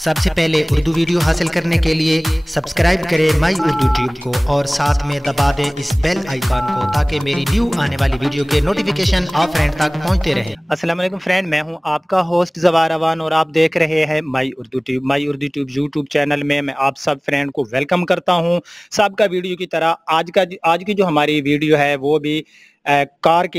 سب سے پہلے اردو ویڈیو حاصل کرنے کے لیے سبسکرائب کریں مائی اردو ٹیوب کو اور ساتھ میں دبا دیں اس بیل آئیکن کو تاکہ میری نیو آنے والی ویڈیو کے نوٹیفیکیشن آپ فرینڈ تک پہنچتے رہیں۔ السلام علیکم فرینڈ میں ہوں آپ کا ہوسٹ زوار اوان اور آپ دیکھ رہے ہیں my Urdu tube, my Urdu tube YouTube channel میں میں آپ سب فرینڈ کو ویلکم کرتا ہوں۔ سب کا ویڈیو کی طرح آج کا آج کی جو ہماری ویڈیو ہے وہ بھی کار کی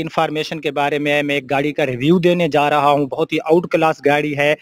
انفارمیشن کے بارے میں میں ایک گاڑی کا ریویو دینے جا رہا ہوں۔ بہت ہی آؤٹ کلاس گاڑی ہے۔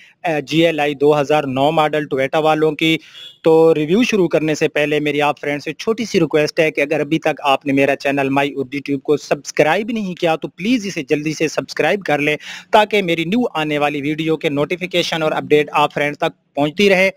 جی ایل آئی دو ہزار نو ماڈل ٹویٹا والوں کی۔ تو ریویو شروع کرنے سے پہلے میری آپ فرینڈ سے چھوٹی سی ریکویسٹ ہے کہ اگر ابھی تک آپ نے میرا چینل مائی اردو ٹیوب کو سبسکرائب نہیں کیا تو پلیز اسے جلدی سے سبسکرائب کر لیں تاکہ میری نیو آنے والی ویڈیو کے نوٹیفیکیشن اور اپڈیٹ آپ فرینڈ تک پہنچتی رہے۔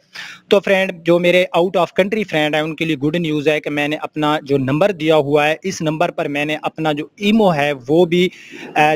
تو فرینڈ جو میرے آؤٹ آف کنٹری فرینڈ ہیں، ان کے لیے گڈ نیوز ہے کہ میں نے اپنا جو نمبر دیا ہوا ہے، اس نمبر پر میں نے اپنا جو ایمو ہے، وہ بھی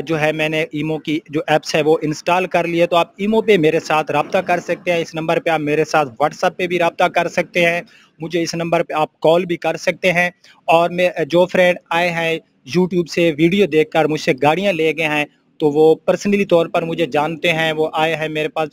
جو ہے، میں نے ایمو کی جو ایپس ہے وہ انسٹال کر لیے۔ تو آپ ایمو پہ میرے ساتھ رابطہ کر سکتے ہیں۔ اس نمبر پہ آپ میرے ساتھ واٹس اپ پہ بھی رابطہ کر سکتے ہیں۔ مجھے اس نمبر پہ آپ کال بھی کر سکتے ہیں۔ اور میں، جو فرینڈ آئے ہیں یوٹیوب سے ویڈیو دیکھ کر مجھ سے گاڑیاں لے گئے ہیں، تو وہ پرسنلی طور پر مجھے جانتے ہیں۔ وہ آئے ہیں میرے پاس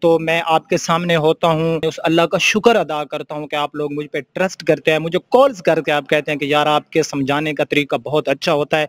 تو میں آپ کے سامنے ہوتا ہوں۔ اس اللہ کا شکر ادا کرتا ہوں کہ آپ لوگ مجھ پہ ٹرسٹ کرتے ہیں، مجھے کالز کر کے آپ کہتے ہیں کہ یار آپ کے سمجھانے کا طریقہ بہت اچھا ہوتا ہے۔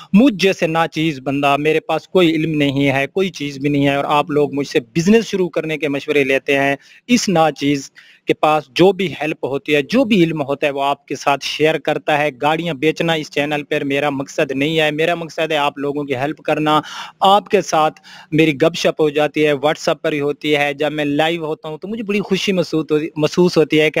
مجھ جیسے نا چیز بندہ میرے پاس کوئی علم نہیں ہے، کوئی چیز بھی نہیں ہے اور آپ لوگ مجھ سے بزنس شروع کرنے کے مشورے لیتے ہیں۔ اس نا چیز کے پاس جو بھی ہیلپ ہوتی ہے، جو بھی علم ہوتا ہے، وہ آپ کے ساتھ شیئر کرتا ہے۔ گاڑیاں بیچنا اس چینل پر میرا مقصد نہیں ہے۔ میرا مقصد ہے آپ لوگوں کی ہیلپ کرنا۔ آپ کے ساتھ میری گپ شپ ہو جاتی ہے واٹس اپ پر ہی ہوتی ہے۔ جب میں لائیو ہوتا ہوں تو مجھے بڑی خوشی محسوس ہوتی ہے کہ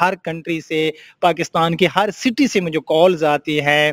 ہر کنٹری سے، پاکستان کی ہر سٹی سے مجھے کالز آتی ہے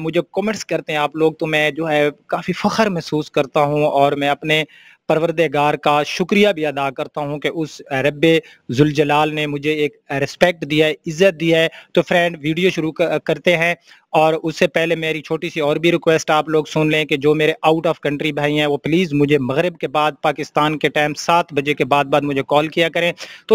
مجھے کومنٹس کرتے ہیں آپ لوگ تو میں جو ہے کافی فخر محسوس کرتا ہوں اور میں اپنے پروردگار کا شکریہ بھی ادا کرتا ہوں کہ اس رب ذوالجلال نے مجھے ایک ریسپیکٹ دیا ہے، عزت دیا ہے۔ تو فرینڈ ویڈیو شروع کرتے ہیں اور اس سے پہلے میری چھوٹی سی اور بھی ریکویسٹ آپ لوگ سن لیں کہ جو میرے آؤٹ آف کنٹری بھائی ہیں وہ پلیز مجھے مغرب کے بعد پاکستان کے ٹائم سات بجے کے بعد بعد مجھے کال کیا کریں۔ تو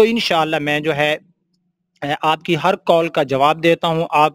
انشاءاللہ میں جو ہے آپ کی ہر کال کا جواب دیتا ہوں۔ آپ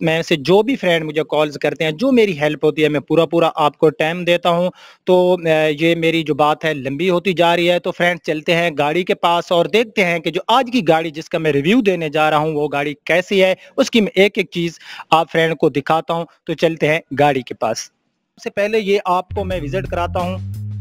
میں سے جو بھی فرینڈ مجھے کالز کرتے ہیں، جو میری ہیلپ ہوتی ہے، میں پورا پورا آپ کو ٹائم دیتا ہوں۔ تو یہ میری جو بات ہے، لمبی ہوتی جا رہی ہے۔ تو فرینڈ چلتے ہیں گاڑی کے پاس اور دیکھتے ہیں کہ جو آج کی گاڑی جس کا میں ریویو دینے جا رہا ہوں، وہ گاڑی کیسی ہے۔ اس کی میں ایک ایک چیز آپ فرینڈ کو دکھاتا ہوں۔ تو چلتے ہیں گاڑی کے پاس۔ سب سے پہلے یہ آپ کو میں وزٹ کراتا ہوں۔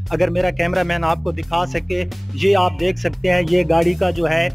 اگر میرا کیمرہ مین آپ کو دکھا سکے، یہ آپ دیکھ سکتے ہیں، یہ گاڑی کا جو ہے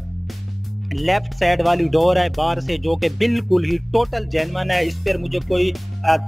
لیفٹ سائڈ والی ڈور ہے، باہر سے جو کہ بالکل ہی ٹوٹل جینمن ہے۔ اس پر مجھے کوئی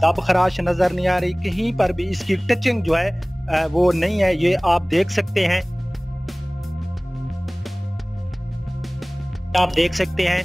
دب خراش نظر نہیں آ رہی۔ کہیں پر بھی اس کی ٹچنگ جو ہے وہ نہیں ہے۔ یہ آپ دیکھ سکتے ہیں۔ آپ دیکھ سکتے ہیں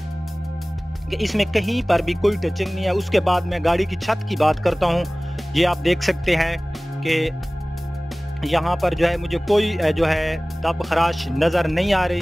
کہ اس میں کہیں پر بھی کوئی ٹچنگ نہیں ہے۔ اس کے بعد میں گاڑی کی چھت کی بات کرتا ہوں۔ یہ آپ دیکھ سکتے ہیں کہ یہاں پر جو ہے، مجھے کوئی جو ہے، دب خراش نظر نہیں آ رہی۔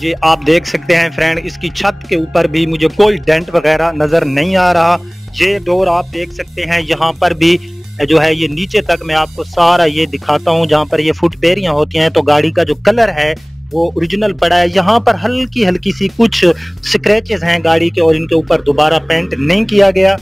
جی آپ دیکھ سکتے ہیں فرینڈ، اس کی چھت کے اوپر بھی مجھے کوئی ڈینٹ وغیرہ نظر نہیں آ رہا۔ یہ ڈور آپ دیکھ سکتے ہیں، یہاں پر بھی جو ہے یہ نیچے تک میں آپ کو سارا یہ دکھاتا ہوں، جہاں پر یہ فٹ پیریاں ہوتی ہیں۔ تو گاڑی کا جو کلر ہے، وہ اوریجنل پڑا ہے۔ یہاں پر ہلکی ہلکی سی کچھ سکریچز ہیں گاڑی کے اور ان کے اوپر دوبارہ پینٹ نہیں کیا گیا۔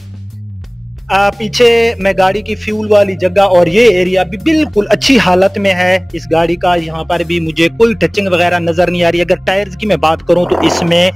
پیچھے میں گاڑی کی فیول والی جگہ اور یہ ایریا بھی بالکل اچھی حالت میں ہے۔ اس گاڑی کا یہاں پر بھی مجھے کوئی ٹچنگ وغیرہ نظر نہیں آ رہی۔ اگر ٹائرز کی میں بات کروں تو اس میں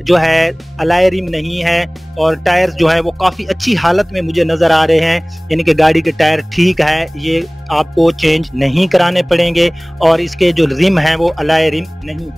جو ہے الائرم نہیں ہے اور ٹائرز جو ہے وہ کافی اچھی حالت میں مجھے نظر آ رہے ہیں۔ یعنی کہ گاڑی کے ٹائر ٹھیک ہے، یہ آپ کو چینج نہیں کرانے پڑیں گے اور اس کے جو رم ہیں وہ الائرم نہیں۔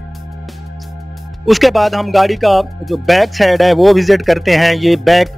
اس کے بعد ہم گاڑی کا جو بیک سائڈ ہے وہ وزٹ کرتے ہیں۔ یہ بیک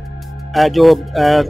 جو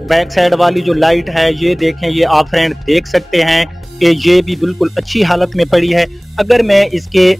بیک سائڈ والی جو لائٹ ہے، یہ دیکھیں، یہ آپ فرینڈ دیکھ سکتے ہیں کہ یہ بھی بالکل اچھی حالت میں پڑی ہے۔ اگر میں اس کے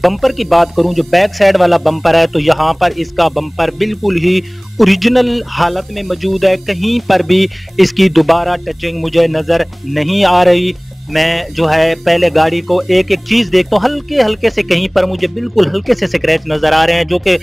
بمپر کی بات کروں، جو بیک سائڈ والا بمپر ہے، تو یہاں پر اس کا بمپر بالکل ہی اوریجنل حالت میں موجود ہے۔ کہیں پر بھی اس کی دوبارہ ٹچنگ مجھے نظر نہیں آ رہی۔ میں جو ہے پہلے گاڑی کو ایک ایک چیز دیکھتا ہوں، ہلکے ہلکے سے کہیں پر مجھے بالکل ہلکے سے سکریچ نظر آ رہے ہیں، جو کہ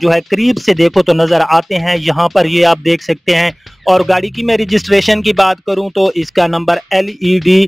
جو ہے قریب سے دیکھو تو نظر آتے ہیں۔ یہاں پر یہ آپ دیکھ سکتے ہیں۔ اور گاڑی کی میں رجسٹریشن کی بات کروں تو اس کا number L E D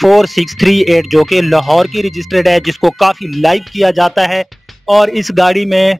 four six three eight جو کہ لاہور کی رجسٹرڈ ہے، جس کو کافی لائک کیا جاتا ہے۔ اور اس گاڑی میں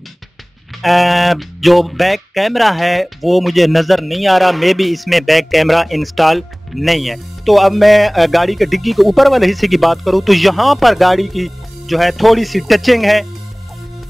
جو بیک کیمرہ ہے، وہ مجھے نظر نہیں آ رہا۔ میں بھی اس میں بیک کیمرہ انسٹال نہیں ہے۔ تو اب میں گاڑی کے ڈگی کے اوپر والے حصے کی بات کروں تو یہاں پر گاڑی کی جو ہے تھوڑی سی ٹچنگ ہے۔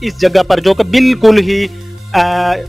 اس جگہ پر جو کہ بالکل ہی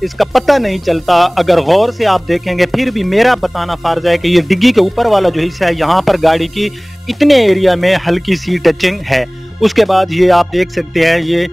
اس کا پتہ نہیں چلتا۔ اگر غور سے آپ دیکھیں گے پھر بھی میرا بتانا فرض ہے کہ یہ ڈگی کے اوپر والا جو حصہ ہے، یہاں پر گاڑی کی اتنے ایریا میں ہلکی سی ٹچنگ ہے۔ اس کے بعد یہ آپ دیکھ سکتے ہیں، یہ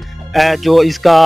جو اس کا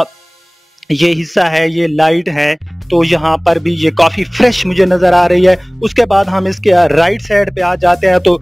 یہ حصہ ہے، یہ لائٹ ہے۔ تو یہاں پر بھی یہ کافی فریش مجھے نظر آ رہی ہے۔ اس کے بعد ہم اس کے رائٹ سائڈ پہ آ جاتے ہیں۔ تو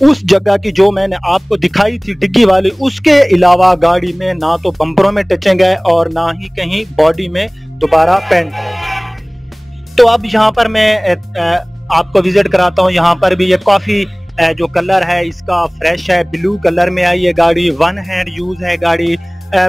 اس جگہ کی جو میں نے آپ کو دکھائی تھی، ڈگی والی، اس کے علاوہ گاڑی میں نہ تو بمپروں میں ٹچنگ ہے اور نہ ہی کہیں باڈی میں دوبارہ پینٹ تو اب یہاں پر میں آپ کو وزٹ کراتا ہوں۔ یہاں پر بھی یہ کافی جو کلر ہے، اس کا فریش ہے۔ بلو کلر میں آئی ہے گاڑی۔ ون ہینڈ یوز ہے گاڑی۔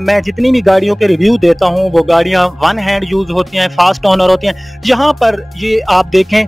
میں جتنی بھی گاڑیوں کے ریویو دیتا ہوں، وہ گاڑیاں ون ہینڈ یوز ہوتی ہیں فاسٹ آنر ہوتی ہیں۔ یہاں پر یہ آپ دیکھیں،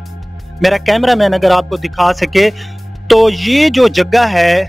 میرا کیمرہ مین اگر آپ کو دکھا سکے، تو یہ جو جگہ ہے،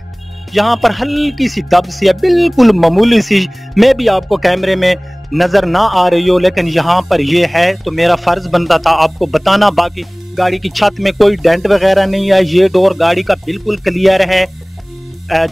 یہاں پر ہلکی سی دب سی ہے بالکل معمولی سی میں بھی آپ کو کیمرے میں نظر نہ آ رہی ہو، لیکن یہاں پر یہ ہے، تو میرا فرض بنتا تھا آپ کو بتانا، باقی گاڑی کی چھت میں کوئی ڈینٹ وغیرہ نہیں ہے، یہ ڈور گاڑی کا بالکل کلیئر ہے۔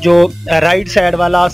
جو رائٹ سائڈ والا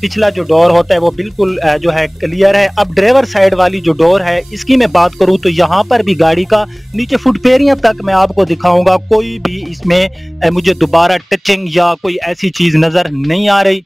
پچھلا جو ڈور ہوتا ہے، وہ بالکل جو ہے کلیئر ہے۔ اب ڈرائیور سائڈ والی جو ڈور ہے، اس کی میں بات کروں تو یہاں پر بھی گاڑی کا نیچے فٹ پیریاں تک میں آپ کو دکھاؤں گا۔ کوئی بھی اس میں مجھے دوبارہ ٹچنگ یا کوئی ایسی چیز نظر نہیں آ رہی۔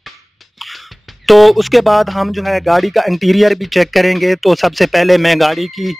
تو اس کے بعد ہم جو ہے گاڑی کا انٹیریئر بھی چیک کریں گے۔ تو سب سے پہلے میں گاڑی کی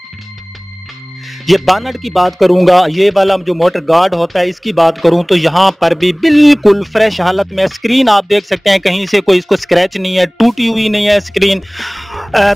یہ بانٹ کی بات کروں گا، یہ والا جو موٹر گارڈ ہوتا ہے، اس کی بات کروں تو یہاں پر بھی بالکل فریش حالت میں سکرین آپ دیکھ سکتے ہیں، کہیں سے کوئی اس کو سکریچ نہیں ہے، ٹوٹی ہوئی نہیں ہے سکرین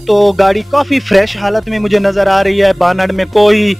تو گاڑی کافی فریش حالت میں مجھے نظر آ رہی ہے بانٹ میں کوئی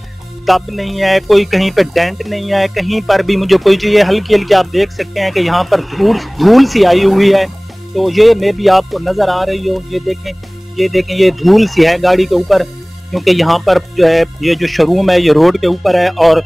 تب نہیں ہے، کوئی کہیں پہ ڈینٹ نہیں ہے، کہیں پر بھی مجھے کوئی چیز ہلکی ہلکی آپ دیکھ سکتے ہیں کہ یہاں پر دھول دھول سی آئی ہوئی ہے۔ تو یہ میں بھی آپ کو نظر آ رہی ہوں یہ دیکھیں یہ دیکھیں، یہ دھول سی ہے گاڑی کے اوپر۔ کیونکہ یہاں پر جو ہے، یہ جو شروم ہے، یہ روڈ کے اوپر ہے اور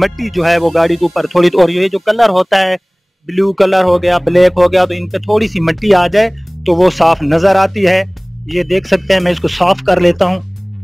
مٹی جو ہے وہ گاڑی کے اوپر تھوڑی، اور یہ جو کلر ہوتا ہے بلو کلر ہو گیا بلیک ہو گیا، تو ان پہ تھوڑی سی مٹی آ جائے تو وہ صاف نظر آتی ہے۔ یہ دیکھ سکتے ہیں، میں اس کو صاف کر لیتا ہوں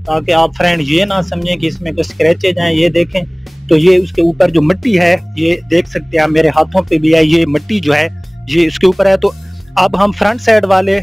تاکہ آپ فرینڈ یہ نہ سمجھیں کہ اس میں کوئی اسکریچے جائیں یہ دیکھیں۔ تو یہ اس کے اوپر جو مٹی ہے، یہ دیکھ سکتے ہیں میرے ہاتھوں پہ بھی ہے، یہ مٹی جو ہے، یہ اس کے اوپر ہے۔ تو اب ہم فرنٹ سائڈ والے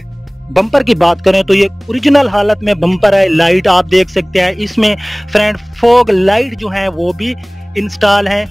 بمپر کی بات کریں تو یہ اوریجنل حالت میں بمپر ہے، لائٹ آپ دیکھ سکتے ہیں۔ اس میں فرینڈ فوگ لائٹ جو ہیں وہ بھی انسٹال ہیں۔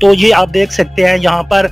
تو یہ آپ دیکھ سکتے ہیں، یہاں پر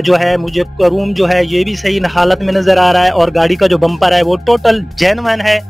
جو ہے، مجھے روم جو ہے، یہ بھی صحیح حالت میں نظر آ رہا ہے اور گاڑی کا جو بمپر ہے، وہ ٹوٹل جینون ہے۔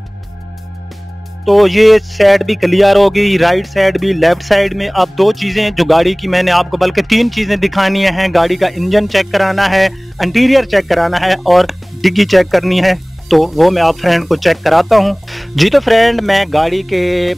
تو یہ سائڈ بھی کلیئر ہوگی رائٹ سائڈ بھی لیفٹ سائڈ میں۔ اب دو چیزیں جو گاڑی کی میں نے آپ کو، بلکہ تین چیزیں دکھانی ہیں۔ گاڑی کا انجن چیک کرانا ہے انٹیریئر چیک کرانا ہے اور ڈگی چیک کرنی ہے، تو وہ میں آپ فرینڈ کو چیک کراتا ہوں۔ جی تو فرینڈ، میں گاڑی کے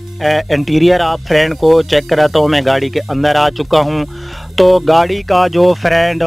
انٹیریئر آپ فرینڈ کو چیک کراتا ہوں، میں گاڑی کے اندر آ چکا ہوں۔ تو گاڑی کا جو فرینڈ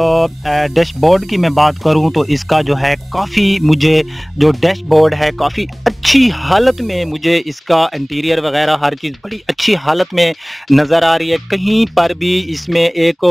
ڈیش بورڈ کی میں بات کروں تو اس کا جو ہے کافی مجھے جو ڈیش بورڈ ہے کافی اچھی حالت میں مجھے اس کا انٹیریئر وغیرہ ہر چیز بڑی اچھی حالت میں نظر آ رہی ہے۔ کہیں پر بھی اس میں ایک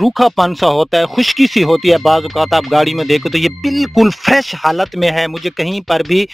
روکھا پن سا ہوتا ہے، خشکی سی ہوتی ہے بعض اوقات آپ گاڑی میں دیکھو تو یہ بالکل فریش حالت میں ہے۔ مجھے کہیں پر بھی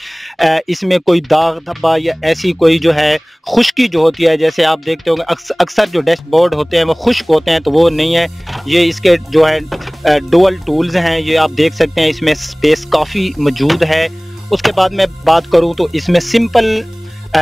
اس میں کوئی داغ دھبا یا ایسی کوئی جو ہے خشکی جو ہوتی ہے، جیسے آپ دیکھتے ہوں گے اکثر جو ڈیش بورڈ ہوتے ہیں وہ خشک ہوتے ہیں تو وہ نہیں ہے۔ یہ اس کے جو ہے ڈول ٹولز ہیں، یہ آپ دیکھ سکتے ہیں۔ اس میں سپیس کافی موجود ہے۔ اس کے بعد میں بات کروں تو اس میں سمپل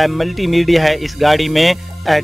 ملٹی میڈیا ہے۔ اس گاڑی میں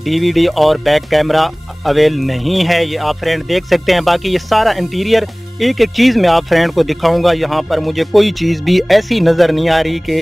ڈی وی ڈی اور بیک کیمرہ اویل نہیں ہے۔ یہ آپ فرینڈ دیکھ سکتے ہیں۔ باقی یہ سارا انٹیریئر ایک ایک چیز میں آپ فرینڈ کو دکھاؤں گا۔ یہاں پر مجھے کوئی چیز بھی ایسی نظر نہیں آ رہی کہ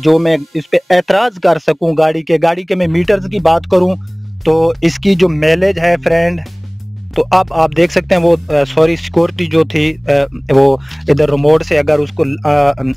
جو میں اس پہ اعتراض کر سکوں گاڑی کے۔ گاڑی کے میں میٹرز کی بات کروں تو اس کی جو میلیج ہے فرینڈ تو اب آپ دیکھ سکتے ہیں وہ سوری سیکورٹی جو تھی وہ ادھر ریموٹ سے اگر اس کو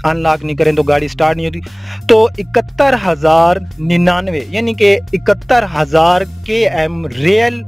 ان لاک نہیں کریں تو گاڑی سٹارٹ نہیں ہوتی۔ تو اکہتر ہزار ننانوے یعنی کہ اکہتر ہزار کے ایم ریل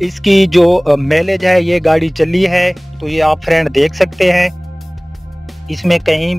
اس کی جو میلیج ہے، یہ گاڑی چلی ہے۔ تو یہ آپ فرینڈ دیکھ سکتے ہیں۔ اس میں کہیں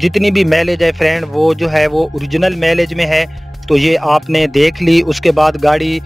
جتنی بھی میلیج ہے فرینڈ وہ جو ہے وہ اوریجنل میلیج میں ہے۔ تو یہ آپ نے دیکھ لی۔ اس کے بعد گاڑی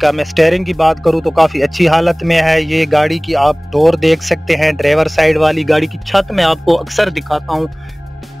کا میں سٹیرنگ کی بات کروں تو کافی اچھی حالت میں ہے۔ یہ گاڑی کی آپ ڈور دیکھ سکتے ہیں۔ ڈرائیور سائیڈ والی گاڑی کی چھت میں آپ کو اکثر دکھاتا ہوں۔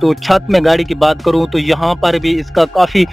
تو چھت میں گاڑی کی بات کروں تو یہاں پر بھی اس کا کافی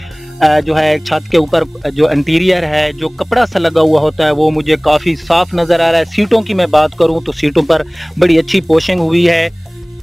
جو ہے چھت کے اوپر جو انٹیریئر ہے، جو کپڑا سا لگا ہوا ہوتا ہے، وہ مجھے کافی صاف نظر آ رہا ہے۔ سیٹوں کی میں بات کروں تو سیٹوں پر بڑی اچھی پوشنگ ہوئی ہے۔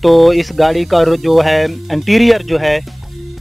تو اس گاڑی کا جو ہے انٹیریئر جو ہے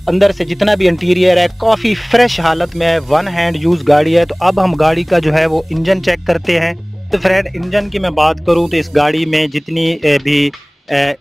اندر سے جتنا بھی انٹیریئر ہے، کافی فریش حالت میں ہے۔ ون ہینڈ یوز گاڑی ہے۔ تو اب ہم گاڑی کا جو ہے وہ انجن چیک کرتے ہیں۔ تو فرینڈ انجن کی میں بات کروں تو اس گاڑی میں جتنی بھی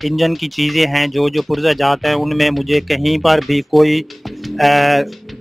انجن کی چیزیں ہیں، جو جو پرزہ جاتا ہیں ان میں مجھے کہیں پر بھی کوئی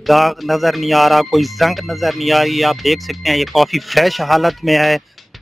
داغ نظر نہیں آ رہا، کوئی زنگ نظر نہیں آ رہی۔ آپ دیکھ سکتے ہیں، یہ کافی فریش حالت میں ہے۔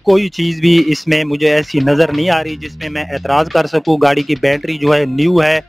کوئی چیز بھی اس میں مجھے ایسی نظر نہیں آ رہی جس میں میں اعتراض کر سکوں۔ گاڑی کی بیٹری جو ہے نیو ہے۔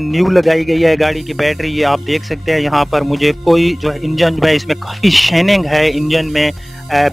نیو لگائی گئی ہے گاڑی کی بیٹری، یہ آپ دیکھ سکتے ہیں یہاں پر مجھے کوئی جو ہے انجن جو ہے، اس میں کافی شیننگ ہے انجن میں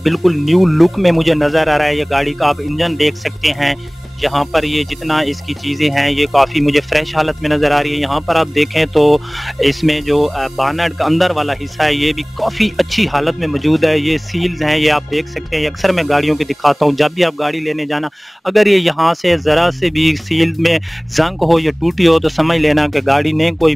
بالکل نیو لک میں مجھے نظر آ رہا ہے یہ گاڑی کا، آپ انجن دیکھ سکتے ہیں۔ یہاں پر یہ جتنا اس کی چیزیں ہیں، یہ کافی مجھے فریش حالت میں نظر آ رہی ہے۔ یہاں پر آپ دیکھیں تو اس میں جو بانڈ کا اندر والا حصہ ہے، یہ بھی کافی اچھی حالت میں موجود ہے۔ یہ سیلز ہیں، یہ آپ دیکھ سکتے ہیں۔ اکثر میں گاڑیوں کے دکھاتا ہوں۔ جب بھی آپ گاڑی لینے جانا، اگر یہ یہاں سے ذرا سے بھی سیل میں زنگ ہو یا ٹوٹی ہو، تو سمجھ لینا کہ گاڑی نے کوئی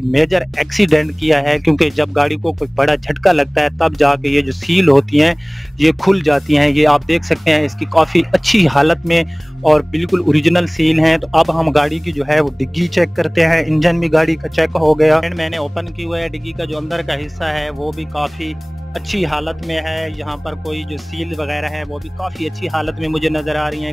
میجر ایکسیڈنٹ کیا ہے۔ کیونکہ جب گاڑی کو کوئی بڑا جھٹکا لگتا ہے، تب جا کے یہ جو سیل ہوتی ہیں، یہ کھل جاتی ہیں۔ یہ آپ دیکھ سکتے ہیں، اس کی کافی اچھی حالت میں اور بالکل اوریجنل سیل ہیں، تو اب ہم گاڑی کی جو ہے وہ ڈگی چیک کرتے ہیں۔ انجن بھی گاڑی کا چیک ہو گیا۔ میں نے اوپن کی ہوا ہے، ڈگی کا جو اندر کا حصہ ہے، وہ بھی کافی اچھی حالت میں ہے۔ یہاں پر کوئی جو سیل وغیرہ ہے، وہ بھی کافی اچھی حالت میں مجھے نظر آ رہی ہیں۔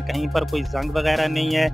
کہیں پر کوئی زنگ وغیرہ نہیں ہے۔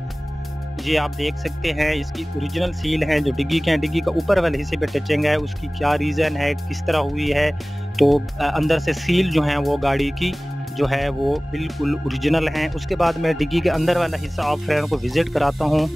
یہ آپ دیکھ سکتے ہیں، اس کی اوریجنل سیل ہیں جو ڈگی کے ہیں۔ ڈگی کا اوپر والے حصے پہ ٹچنگ ہے، اس کی کیا ریزن ہے، کس طرح ہوئی ہے۔ تو اندر سے سیل جو ہیں وہ گاڑی کی جو ہے وہ بالکل اوریجنل ہیں۔ اس کے بعد میں ڈگی کے اندر والا حصہ آپ فرینڈ کو وزٹ کراتا ہوں۔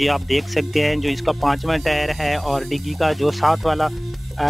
یہ آپ دیکھ سکتے ہیں جو اس کا پانچواں ٹائر ہے اور ڈگی کا جو ساتھ والا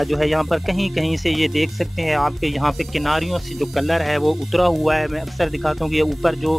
جو ہے یہاں پر کہیں کہیں سے یہ دیکھ سکتے ہیں آپ کے یہاں پہ کناریوں سے جو کلر ہے وہ اترا ہوا ہے۔ میں اکثر دکھاتا ہوں کہ یہ اوپر جو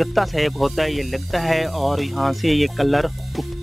گتا ایک ہوتا ہے یہ لگتا ہے اور یہاں سے یہ کلر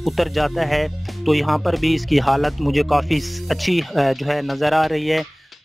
اتر جاتا ہے۔ تو یہاں پر بھی اس کی حالت مجھے کافی اچھی جو ہے نظر آ رہی ہے۔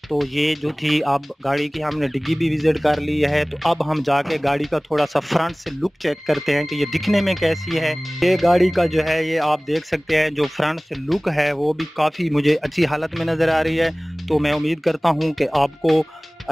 تو یہ جو تھی، اب گاڑی کی ہم نے ڈگی بھی وزٹ کر لی ہے۔ تو اب ہم جا کے گاڑی کا تھوڑا سا فرنٹ سے لک چیک کرتے ہیں کہ یہ دکھنے میں کیسی ہے۔ یہ گاڑی کا جو ہے، یہ آپ دیکھ سکتے ہیں جو فرنٹ سے لک ہے، وہ بھی کافی مجھے اچھی حالت میں نظر آ رہی ہے۔ تو میں امید کرتا ہوں کہ آپ کو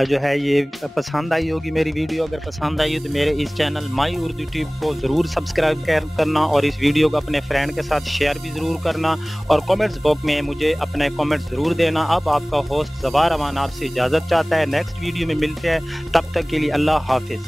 جو ہے، یہ پسند آئی ہوگی میری ویڈیو۔ اگر پسند آئی ہو تو میرے اس چینل مائی اردو ٹیوب کو ضرور سبسکرائب کرنا اور اس ویڈیو کو اپنے فرینڈ کے ساتھ شیئر بھی ضرور کرنا اور کومنٹس بک میں مجھے اپنے کومنٹس ضرور دینا۔ اب آپ کا ہوسٹ زبار امان آپ سے اجازت چاہتا ہے۔ نیکسٹ ویڈیو میں ملتے ہیں۔ تب تک کے لیے اللہ حافظ۔